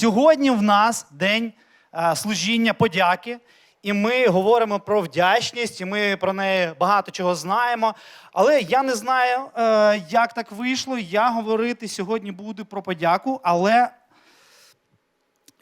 Сьогодні в нас день е, служіння подяки, і ми говоримо про вдячність, і ми про неї багато чого знаємо. Але я не знаю, е, як так вийшло. Я говорити сьогодні буду про подяку, але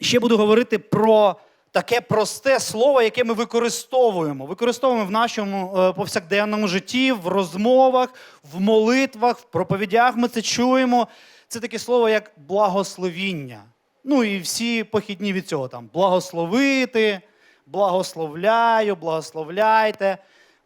ще буду говорити про таке просте слово, яке ми використовуємо. Використовуємо в нашому е, повсякденному житті, в розмовах, в молитвах, в проповідях ми це чуємо. Це таке слово, як благословіння. Ну і всі похідні від цього там благословити, благословляю, благословляйте.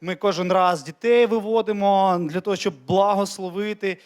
Ми кожен раз дітей виводимо для того, щоб благословити.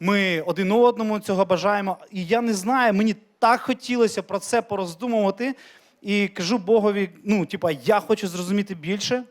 Ми один одному цього бажаємо. І я не знаю, мені так хотілося про це пороздумувати. І кажу Богові: ну, типа, я хочу зрозуміти більше.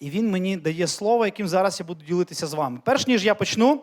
І він мені дає слово, яким зараз я буду ділитися з вами. Перш ніж я почну,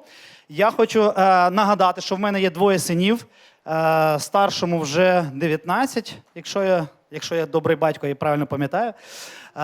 я хочу е, нагадати, що в мене є двоє синів. Е, старшому вже 19, якщо я, якщо я добрий батько і правильно пам'ятаю. Е,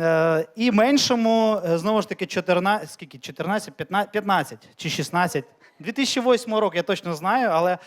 е, і меншому, знову ж таки, 14, скільки? 14, 15, 15 чи 16. 2008 року я точно знаю, але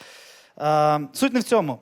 суть не в цьому.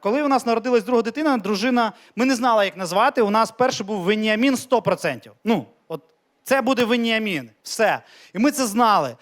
Коли у нас народилась друга дитина, дружина, ми не знали, як назвати. У нас перший був Веніамін 100%. Ну, от це буде Веніамін. Все. І ми це знали.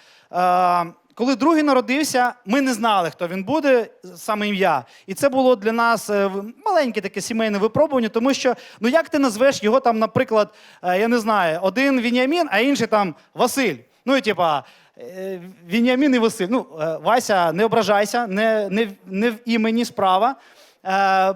Коли другий народився, ми не знали, хто він буде, саме ім'я. І це було для нас е, маленьке таке сімейне випробування, тому що ну як ти назвеш його там, наприклад, е, я не знаю, один Веніамін, а інший там Василь. Ну і типа. е, Веніамін і Василь. Ну, Вася, не ображайся, не, не, не в імені справа.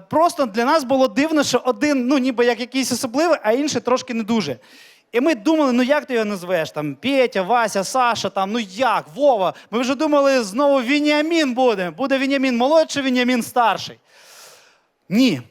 Просто для нас було дивно, що один, ну, ніби як якийсь особливий, а інший трошки не дуже. І ми думали, ну як ти його назвеш? Там Петя, Вася, Саша, там, ну як, Вова. Ми вже думали, знову Веніамін буде. Буде Веніамін молодший, Веніамін старший. Ні.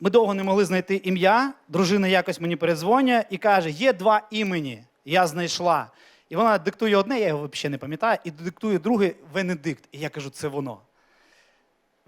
Ми довго не могли знайти ім'я. Дружина якось мені передзвонює і каже: є два імені, я знайшла. І вона диктує одне, я його взагалі не пам'ятаю, і диктує друге Венедикт. І я кажу, це воно.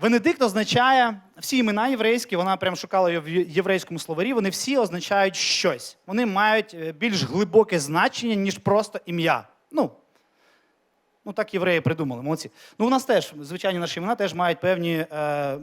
Венедикт означає всі імена єврейські, вона прям шукала в єврейському словарі, вони всі означають щось. Вони мають е, більш глибоке значення, ніж просто ім'я. Ну, ну так євреї придумали, молодці. Ну, у нас теж, звичайні наші імена теж мають певні, е,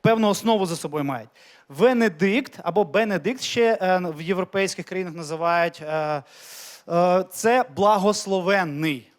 певну основу за собою мають. Венедикт або Бенедикт ще е, в європейських країнах називають. Е, е, це благословенний.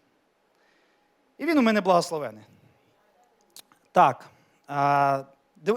І він у мене благословений. Так.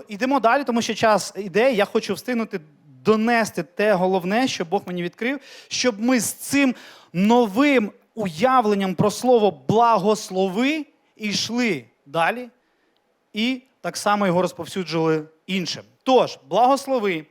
Йдемо далі, тому що час іде. Я хочу встигнути донести те головне, що Бог мені відкрив, щоб ми з цим новим уявленням про слово благослови йшли далі і так само його розповсюджували іншим. Тож, благослови.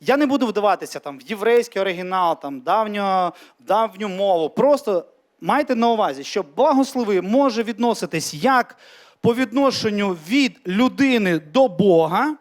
Я не буду вдаватися там в єврейський оригінал, там давню, давню мову. Просто майте на увазі, що благослови може відноситись як по відношенню від людини до Бога.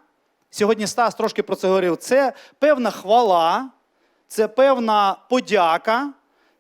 Сьогодні Стас трошки про це говорив. Це певна хвала, це певна подяка,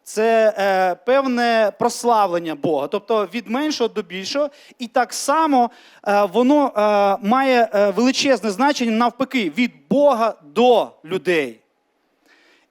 це е, певне прославлення Бога, тобто від меншого до більшого. І так само е, воно е, має е, величезне значення навпаки від Бога до людей.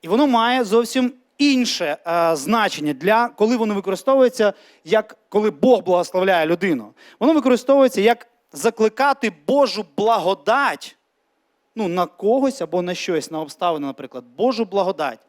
І воно має зовсім інше е, значення для коли воно використовується, як коли Бог благословляє людину. Воно використовується як закликати Божу благодать ну, на когось або на щось, на обставини, наприклад, Божу благодать.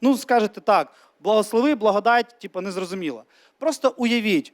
Ну, скажете так, благослови, благодать, типу, незрозуміло. Просто уявіть,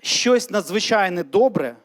щось надзвичайне добре,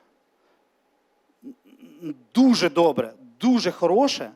дуже добре, дуже хороше.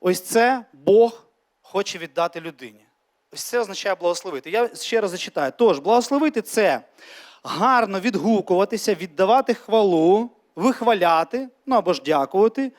Ось це Бог хоче віддати людині. Ось це означає благословити. Я ще раз зачитаю. Тож, благословити це гарно відгукуватися, віддавати хвалу, вихваляти, ну або ж дякувати.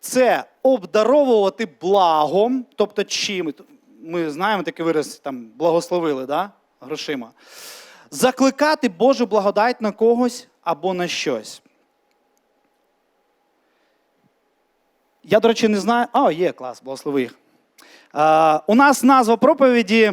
Це обдаровувати благом, тобто чим. Ми знаємо такий вираз, там, благословили, да? грошима. Закликати Божу благодать на когось або на щось. Я, до речі, не знаю. А, є клас, благослови їх. Е, у нас назва проповіді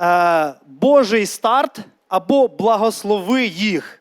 е, Божий старт або благослови їх.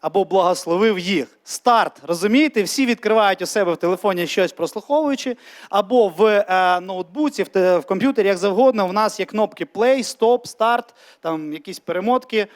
Або благословив їх. Старт. Розумієте? Всі відкривають у себе в телефоні щось прослуховуючи, або в е, ноутбуці, в, в комп'ютері, як завгодно. У нас є кнопки play, stop, start, там якісь перемотки.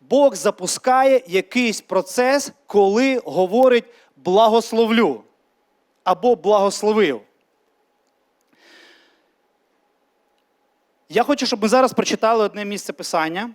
Бог запускає якийсь процес, коли говорить благословлю або благословив. Я хочу, щоб ми зараз прочитали одне місце писання.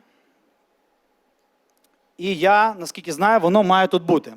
І я, наскільки знаю, воно має тут бути.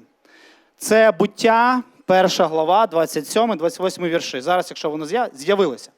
Це буття, перша глава, 27, 28 вірші. Зараз, якщо воно з'явилося.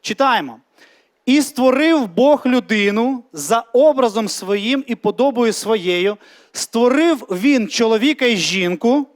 Читаємо. І створив Бог людину за образом своїм і подобою своєю. Створив він чоловіка і жінку.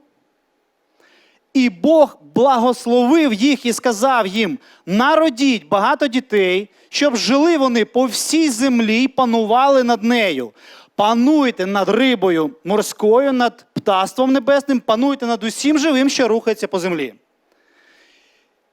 І Бог благословив їх і сказав їм: народіть багато дітей, щоб жили вони по всій землі і панували над нею. Пануйте над рибою морською, над птаством небесним, пануйте над усім живим, що рухається по землі.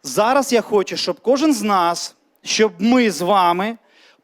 Зараз я хочу, щоб кожен з нас, щоб ми з вами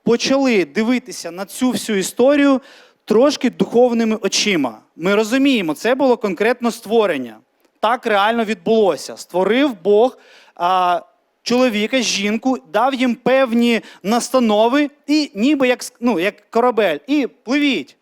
почали дивитися на цю всю історію трошки духовними очима. Ми розуміємо, це було конкретно створення. Так реально відбулося. Створив Бог а, чоловіка, жінку, дав їм певні настанови, і ніби як, ну, як корабель, і пливіть.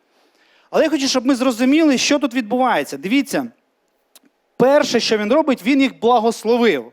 Але я хочу, щоб ми зрозуміли, що тут відбувається. Дивіться, перше, що він робить, він їх благословив.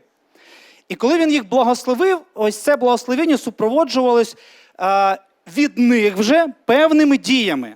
І коли він їх благословив, ось це благословення супроводжувалось е, від них вже певними діями.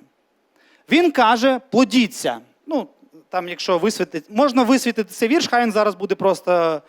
Він каже: плодіться. Ну, там, якщо висвітити, можна висвітити цей вірш, хай він зараз буде просто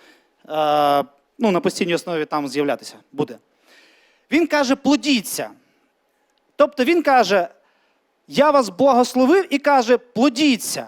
е, ну, на постійній основі там з'являтися. Буде. Він каже, плодіться. Тобто він каже, я вас благословив і каже, плодіться.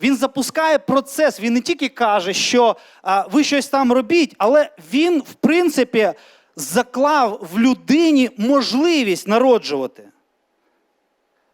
Він запускає процес. Він не тільки каже, що а, ви щось там робіть, але він, в принципі, заклав в людині можливість народжувати.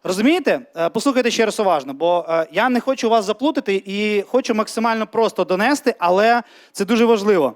Розумієте? Е, Послухайте ще раз уважно, бо е, я не хочу вас заплутати і хочу максимально просто донести, але це дуже важливо.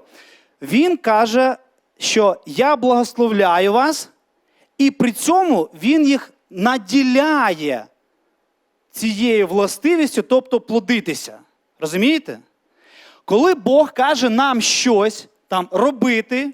Він каже, що я благословляю вас, і при цьому він їх наділяє цією властивістю, тобто плодитися. Розумієте? Коли Бог каже нам щось там робити,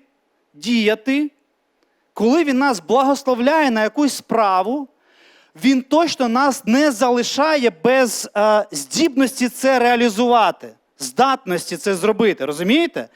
діяти, коли Він нас благословляє на якусь справу, Він точно нас не залишає без е, здібності це реалізувати, здатності це зробити. Розумієте?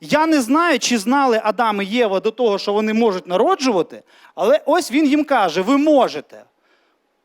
Я не знаю, чи знали Адам і Єва до того, що вони можуть народжувати, але ось він їм каже: ви можете,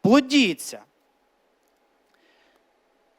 плодіться.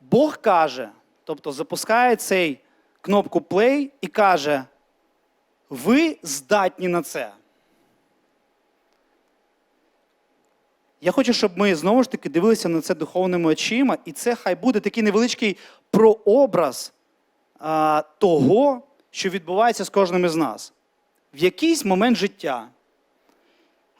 Бог каже, тобто запускає цей кнопку play і каже: ви здатні на це. Я хочу, щоб ми знову ж таки дивилися на це духовними очима, і це хай буде такий невеличкий прообраз а, того, що відбувається з кожним із нас. В якийсь момент життя,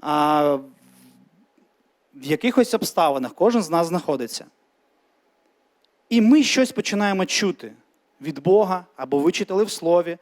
а, в якихось обставинах кожен з нас знаходиться. І ми щось починаємо чути від Бога, або вичитали в слові,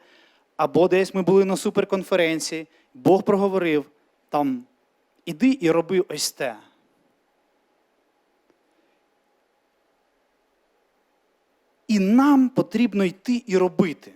або десь ми були на суперконференції, Бог проговорив там, іди і роби ось те. І нам потрібно йти і робити.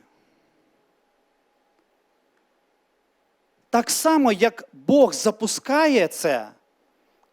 Так само, як Бог запускає це,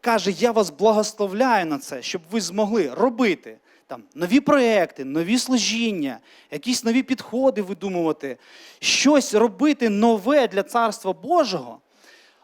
каже, я вас благословляю на це, щоб ви змогли робити там нові проекти, нові служіння, якісь нові підходи видумувати, щось робити нове для Царства Божого,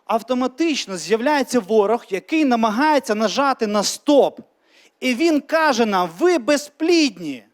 автоматично з'являється ворог, який намагається нажати на стоп. І він каже нам: ви безплідні.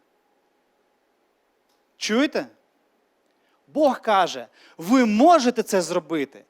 Чуєте? Бог каже, ви можете це зробити.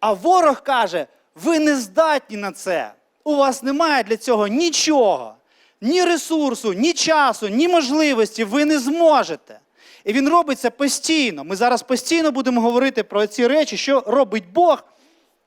А ворог каже, ви не здатні на це. У вас немає для цього нічого, ні ресурсу, ні часу, ні можливості. Ви не зможете. І він робить це постійно. Ми зараз постійно будемо говорити про ці речі, що робить Бог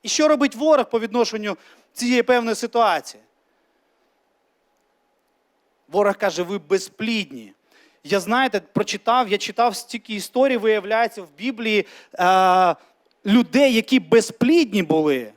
і що робить ворог по відношенню цієї певної ситуації. Ворог каже, ви безплідні. Я знаєте, прочитав, я читав стільки історій, виявляється, в Біблії е, людей, які безплідні були,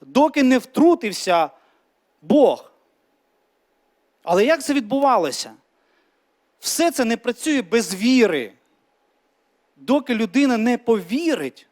доки не втрутився Бог. Але як це відбувалося? Все це не працює без віри. Доки людина не повірить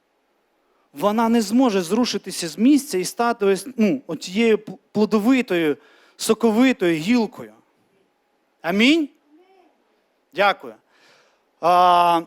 вона не зможе зрушитися з місця і стати ось, ну, тією плодовитою, соковитою гілкою. Амінь? Дякую. А,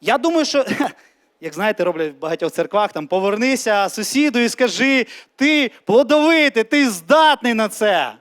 я думаю, що, як знаєте, роблять в багатьох церквах, там повернися сусіду і скажи, ти плодовитий, ти здатний на це.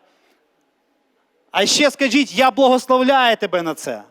А ще скажіть, я благословляю тебе на це.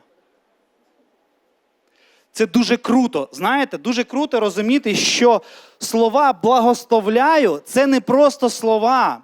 Це дуже круто. Знаєте, дуже круто розуміти, що слова благословляю це не просто слова.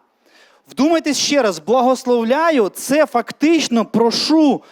Вдумайтесь ще раз, благословляю це фактично прошу.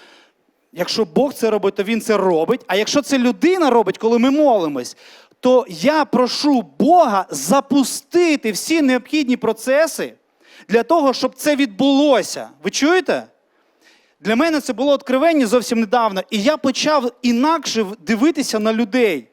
Якщо Бог це робить, то Він це робить. А якщо це людина робить, коли ми молимось, то я прошу Бога запустити всі необхідні процеси для того, щоб це відбулося. Ви чуєте? Для мене це було откровення зовсім недавно, і я почав інакше дивитися на людей.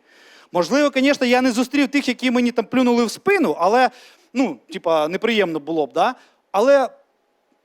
Можливо, звісно, я не зустрів тих, які мені там плюнули в спину, але ну, типа, неприємно було б, да? Але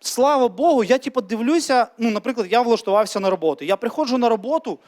слава Богу, я типу, дивлюся, ну, наприклад, я влаштувався на роботу. Я приходжу на роботу,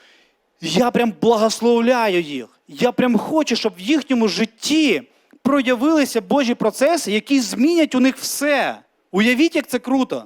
я прям благословляю їх. Я прям хочу, щоб в їхньому житті проявилися Божі процеси, які змінять у них все. Уявіть, як це круто.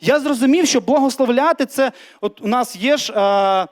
Я зрозумів, що благословляти це. От у нас є ж е,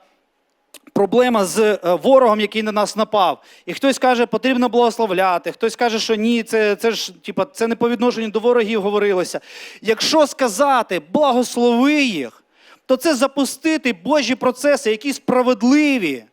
проблема з е, ворогом, який на нас напав. І хтось каже, потрібно благословляти, хтось каже, що ні, це, це ж типа, це не по відношенню до ворогів говорилося. Якщо сказати благослови їх, то це запустити Божі процеси, які справедливі.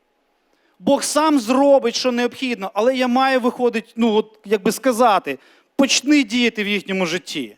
Бог сам зробить, що необхідно, але я маю виходити, ну, от, як би сказати, почни діяти в їхньому житті.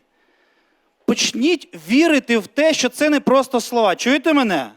Почніть вірити в те, що це не просто слова. Чуєте мене?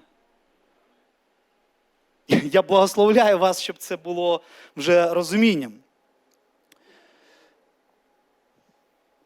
Я благословляю вас, щоб це було вже розумінням.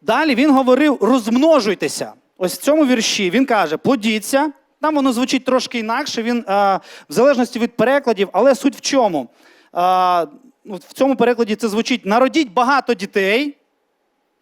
Далі він говорив: розмножуйтеся. Ось в цьому вірші він каже: плодіться. Там воно звучить трошки інакше, він а, в залежності від перекладів, але суть в чому? А, в цьому перекладі це звучить: народіть багато дітей,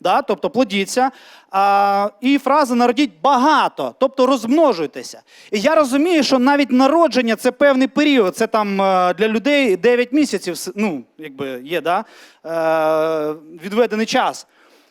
да, тобто плодіться. А, і фраза народіть багато, тобто розмножуйтеся. І я розумію, що навіть народження це певний період. Це там е, для людей 9 місяців, ну, якби є, да, е, відведений час.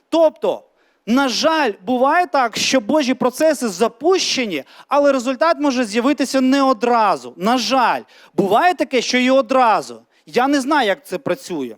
Тобто, на жаль, буває так, що Божі процеси запущені, але результат може з'явитися не одразу. На жаль, буває таке, що і одразу. Я не знаю, як це працює.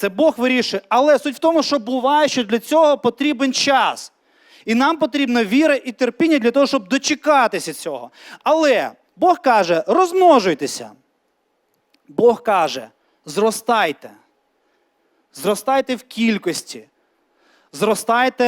Це Бог вирішує. Але суть в тому, що буває, що для цього потрібен час. І нам потрібна віра і терпіння для того, щоб дочекатися цього. Але Бог каже: розмножуйтеся. Бог каже, зростайте. Зростайте в кількості. Зростайте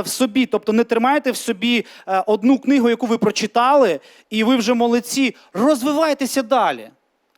в собі, тобто не тримайте в собі е, одну книгу, яку ви прочитали, і ви вже молодці. Розвивайтеся далі.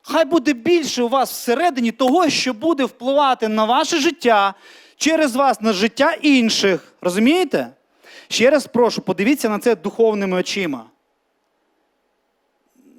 Хай буде більше у вас всередині того, що буде впливати на ваше життя, через вас на життя інших. Розумієте? Ще раз прошу, подивіться на це духовними очима.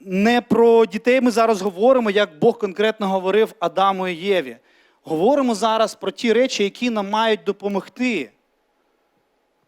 Не про дітей ми зараз говоримо, як Бог конкретно говорив Адаму і Єві. Говоримо зараз про ті речі, які нам мають допомогти.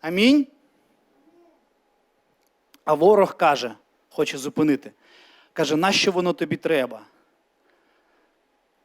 Амінь. А ворог каже, хоче зупинити. Каже, нащо воно тобі треба?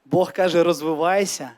Бог каже, розвивайся,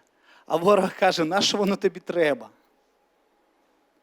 а ворог каже, нащо воно тобі треба?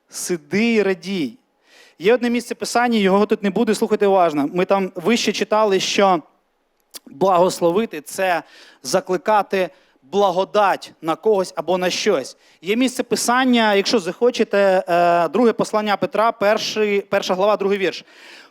Сиди і радій. Є одне місце писання, його тут не буде, слухайте уважно. Ми там вище читали, що благословити це закликати благодать на когось або на щось. Є місце писання, якщо захочете, е, друге послання Петра, перший, перша глава, другий вірш.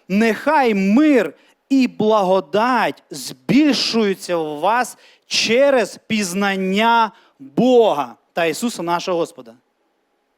Нехай мир і благодать збільшуються у вас через пізнання Бога та Ісуса нашого Господа.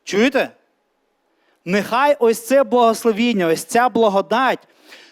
Чуєте? Нехай ось це благословіння, ось ця благодать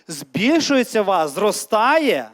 збільшується вас, зростає.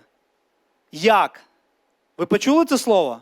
Як? Ви почули це слово?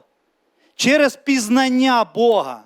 Через пізнання Бога.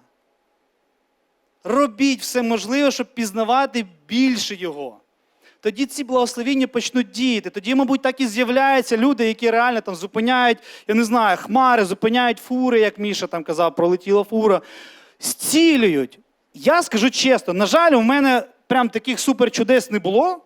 Робіть все можливе, щоб пізнавати більше Його. Тоді ці благословіння почнуть діяти. Тоді, мабуть, так і з'являються люди, які реально там зупиняють, я не знаю, хмари, зупиняють фури, як Міша там казав, пролетіла фура, зцілюють. Я скажу чесно, на жаль, у мене прям таких супер чудес не було.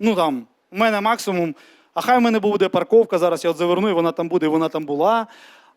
Ну там, у мене максимум, а хай в мене буде парковка, зараз я от заверну, і вона там буде, і вона там була.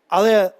Але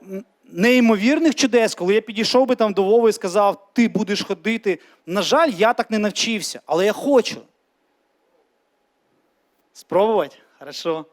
неймовірних чудес, коли я підійшов би там до Вови і сказав, ти будеш ходити. На жаль, я так не навчився, але я хочу. Спробувати? Хорошо.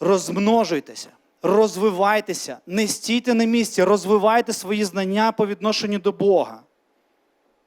Розмножуйтеся, розвивайтеся, не стійте на місці, розвивайте свої знання по відношенню до Бога.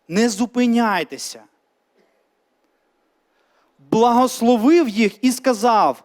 Не зупиняйтеся. Благословив їх і сказав: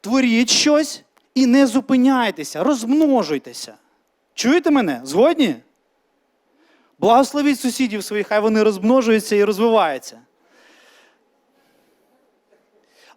творіть щось і не зупиняйтеся, розмножуйтеся. Чуєте мене? Згодні? Благословіть сусідів своїх, хай вони розмножуються і розвиваються.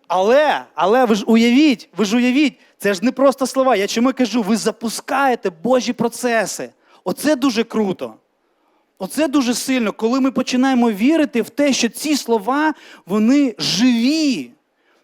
Але, але ви ж уявіть, ви ж уявіть, це ж не просто слова. Я чому кажу, ви запускаєте Божі процеси. Оце дуже круто. Оце дуже сильно, коли ми починаємо вірити в те, що ці слова вони живі.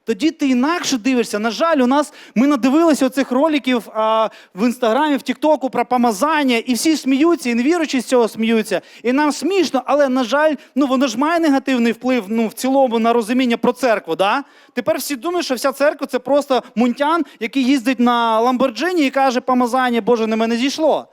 Тоді ти інакше дивишся. На жаль, у нас ми надивилися оцих роликів а, в інстаграмі, в Тіктоку про помазання, і всі сміються, і невіруючі з цього сміються. І нам смішно, але на жаль, ну воно ж має негативний вплив ну, в цілому на розуміння про церкву. Да? Тепер всі думають, що вся церква це просто мунтян, який їздить на Ламборджині і каже, помазання Боже на мене зійшло.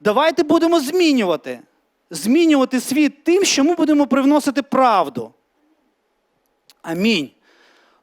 Давайте будемо змінювати. Змінювати світ тим, що ми будемо привносити правду. Амінь.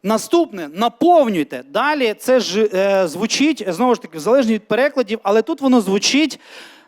Наступне наповнюйте. Далі це ж е, звучить, знову ж таки, залежно від перекладів, але тут воно звучить: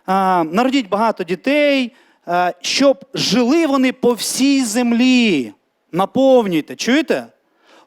е, народіть багато дітей, е, щоб жили вони по всій землі. Наповнюйте. Чуєте?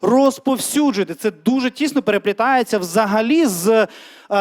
Розповсюджуйте. Це дуже тісно переплітається взагалі з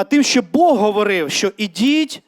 тим, що Бог говорив, що ідіть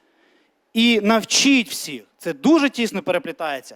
і навчіть всіх. Це дуже тісно переплітається.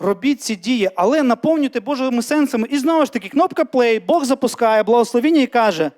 Робіть ці дії, але наповнюйте Божими сенсами. І знову ж таки, кнопка play, Бог запускає благословіння і каже: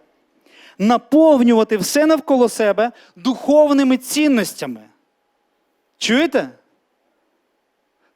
наповнювати все навколо себе духовними цінностями. Чуєте?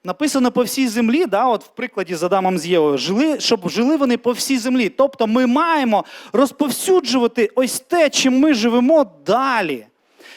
Написано по всій землі, да, от в прикладі з Адамом з Євою, жили, щоб жили вони по всій землі. Тобто ми маємо розповсюджувати ось те, чим ми живемо далі.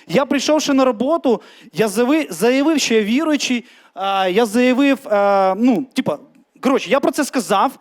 Я прийшовши на роботу, я заявив, що я віруючий, я заявив, ну, типа, коротше, я про це сказав.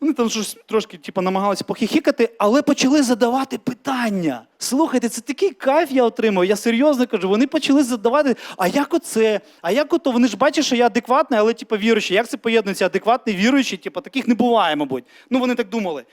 Вони там щось трошки типу, намагалися похихікати, але почали задавати питання. Слухайте, це такий кайф я отримав. Я серйозно кажу, вони почали задавати, а як оце? А як ото? Вони ж бачать, що я адекватний, але типу, віруючий. Як це поєднується? Адекватний, віруючий, типу, таких не буває, мабуть. Ну, вони так думали.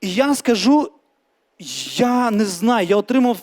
І я скажу, я не знаю, я отримав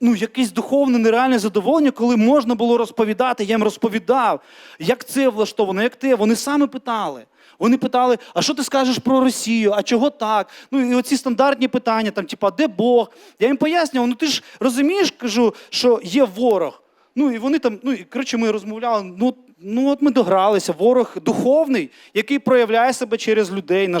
ну, якесь духовне нереальне задоволення, коли можна було розповідати, я їм розповідав, як це влаштовано, як те. Вони саме питали. Вони питали, а що ти скажеш про Росію, а чого так? Ну і оці стандартні питання, там, типа, де Бог? Я їм пояснював, ну ти ж розумієш, кажу, що є ворог. Ну і вони там, ну і коротше, ми розмовляли. Ну, ну от ми догралися. Ворог духовний, який проявляє себе через людей, на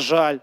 жаль.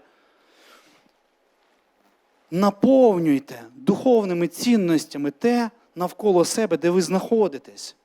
Наповнюйте духовними цінностями те навколо себе, де ви знаходитесь.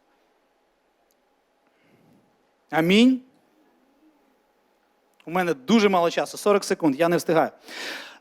Амінь. У мене дуже мало часу, 40 секунд, я не встигаю.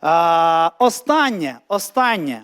А, останнє, останнє,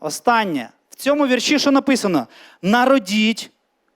останнє. В цьому вірші що написано? Народіть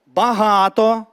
багато.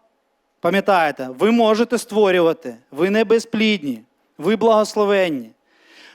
Пам'ятаєте, ви можете створювати, ви не безплідні, ви благословенні.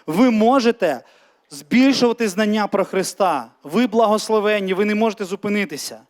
Ви можете збільшувати знання про Христа. Ви благословенні, ви не можете зупинитися.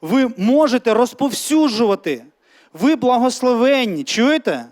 Ви можете розповсюджувати. Ви благословенні. Чуєте?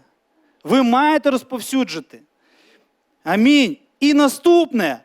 Ви маєте розповсюджити. Амінь. І наступне.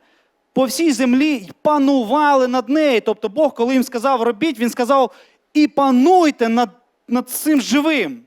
По всій землі панували над нею. Тобто Бог, коли їм сказав робіть, він сказав: і пануйте над, над цим живим.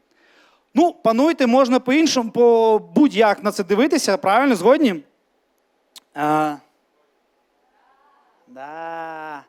Ну, пануйте можна по-іншому, по будь-як на це дивитися, правильно, згодні? А, да.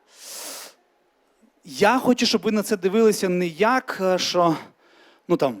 Я хочу, щоб ви на це дивилися не як, е, що ну там,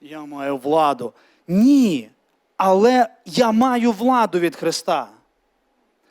я маю владу. Ні. Але я маю владу від Христа.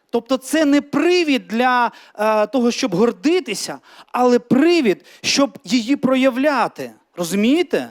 Тобто це не привід для е, того, щоб гордитися, але привід, щоб її проявляти. Розумієте?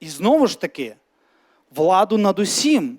І знову ж таки, владу над усім.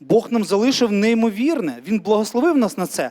Бог нам залишив неймовірне. Він благословив нас на це.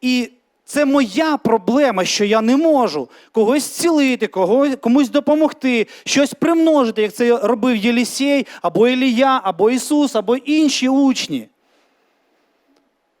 І це моя проблема, що я не можу когось зцілити, когось, комусь допомогти, щось примножити, як це робив Єлісей, або Ілія, або Ісус, або інші учні.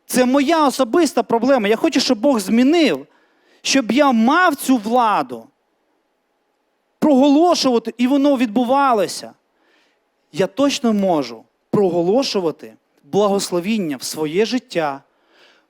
Це моя особиста проблема. Я хочу, щоб Бог змінив, щоб я мав цю владу проголошувати, і воно відбувалося. Я точно можу проголошувати благословіння в своє життя,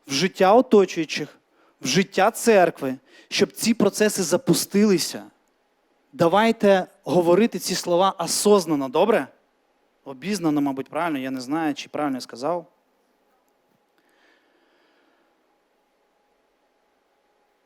в життя оточуючих, в життя церкви, щоб ці процеси запустилися. Давайте говорити ці слова осознано, добре? Обізнано, мабуть, правильно, я не знаю, чи правильно я сказав.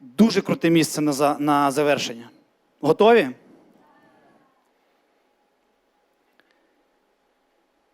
Дуже круте місце на, за, на завершення. Готові?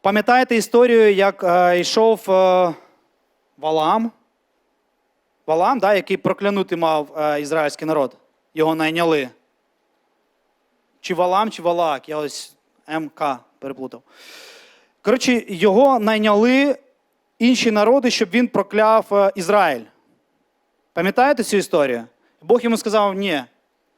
Пам'ятаєте історію, як е, йшов е, Валаам? Валаам, да, який проклянути мав е, ізраїльський народ. Його найняли. Чи Валам, чи Валаак, я ось МК переплутав. Коротше, його найняли інші народи, щоб він прокляв е, Ізраїль. Пам'ятаєте цю історію? Бог йому сказав ні.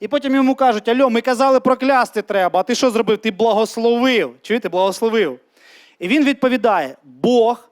І потім йому кажуть: Альо, ми казали, проклясти треба, а ти що зробив? Ти благословив. Чуєте, благословив. І він відповідає: Бог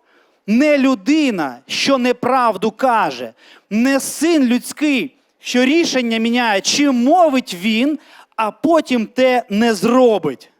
не людина, що неправду каже, не син людський, що рішення міняє, чи мовить він, а потім те не зробить.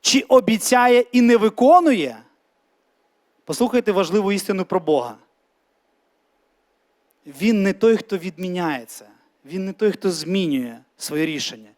Чи обіцяє і не виконує? Послухайте важливу істину про Бога. Він не той, хто відміняється. Він не той, хто змінює своє рішення.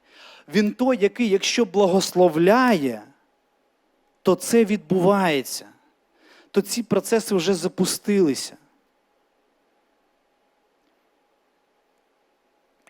Він той, який, якщо благословляє, то це відбувається. То ці процеси вже запустилися.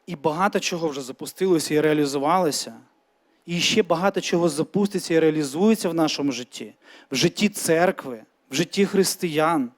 І багато чого вже запустилося і реалізувалося. І ще багато чого запуститься і реалізується в нашому житті, в житті церкви, в житті християн.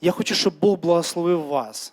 Я хочу, щоб Бог благословив вас.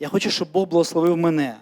Я хочу, щоб Бог благословив мене.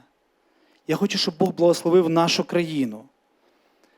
Я хочу, щоб Бог благословив нашу країну.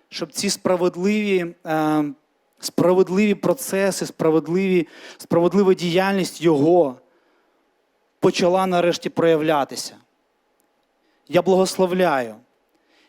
Щоб ці справедливі, е, справедливі процеси, справедливі, справедлива діяльність Його почала нарешті проявлятися. Я благословляю.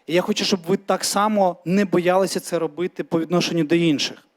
І я хочу, щоб ви так само не боялися це робити по відношенню до інших.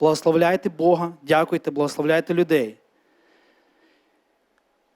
Благословляйте Бога, дякуйте, благословляйте людей.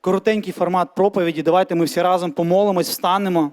Коротенький формат проповіді. Давайте ми всі разом помолимось, встанемо.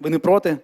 Ви не проти?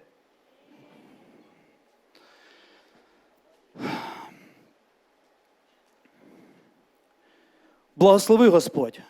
Благослови Господь.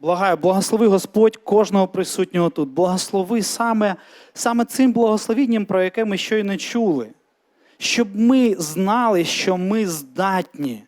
Благаю, благослови Господь кожного присутнього тут. Благослови саме, саме цим благословінням, про яке ми щойно чули. Щоб ми знали, що ми здатні,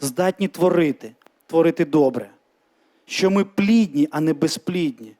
здатні творити, творити добре. Що ми плідні, а не безплідні.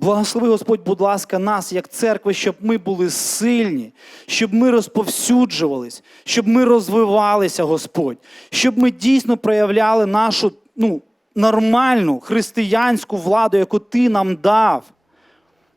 Благослови Господь, будь ласка, нас, як церкви, щоб ми були сильні, щоб ми розповсюджувались, щоб ми розвивалися, Господь, щоб ми дійсно проявляли нашу ну, нормальну християнську владу, яку Ти нам дав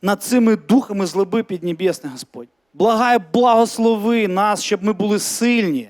над цими духами злоби піднебесних, Господь. Благай, благослови нас, щоб ми були сильні.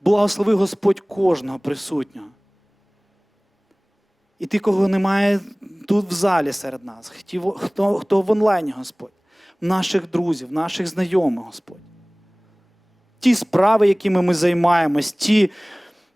Благослови Господь кожного присутнього. І ти, кого немає тут в залі серед нас, хто, хто, в онлайні, Господь, наших друзів, наших знайомих, Господь. Ті справи, якими ми займаємось, ті,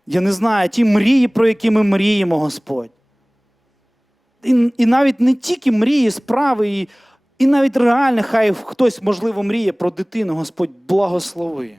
я не знаю, ті мрії, про які ми мріємо, Господь. І, і навіть не тільки мрії, справи, і, і навіть реально, хай хтось, можливо, мріє про дитину, Господь, благослови.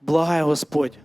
Благай Господь.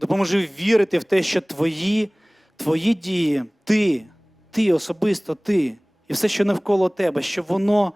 Допоможи вірити в те, що твої, твої дії, ти, ти особисто ти, і все, що навколо тебе, що воно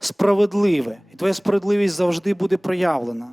справедливе, і твоя справедливість завжди буде проявлена.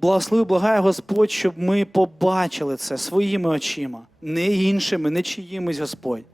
Благослови, благає Господь, щоб ми побачили це своїми очима, не іншими, не чиїмись, Господь.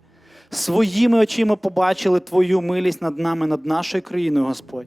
Своїми очима побачили Твою милість над нами, над нашою країною, Господь.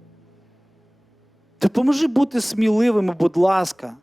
Допоможи бути сміливими, будь ласка.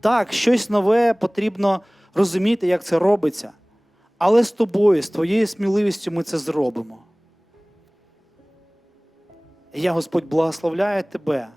Так, щось нове потрібно розуміти, як це робиться. Але з тобою, з твоєю сміливістю ми це зробимо. І я, Господь, благословляю тебе,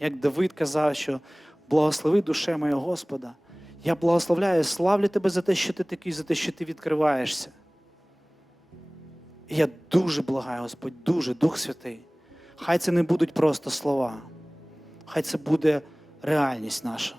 як Давид казав, що благослови душе моя Господа. Я благословляю, славлю тебе за те, що ти такий, за те, що ти відкриваєшся. І я дуже благаю, Господь, дуже, Дух Святий. Хай це не будуть просто слова. Хай це буде реальність наша.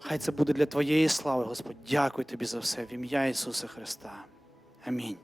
Хай це буде для Твоєї слави, Господь. Дякую Тобі за все в ім'я Ісуса Христа. Амінь.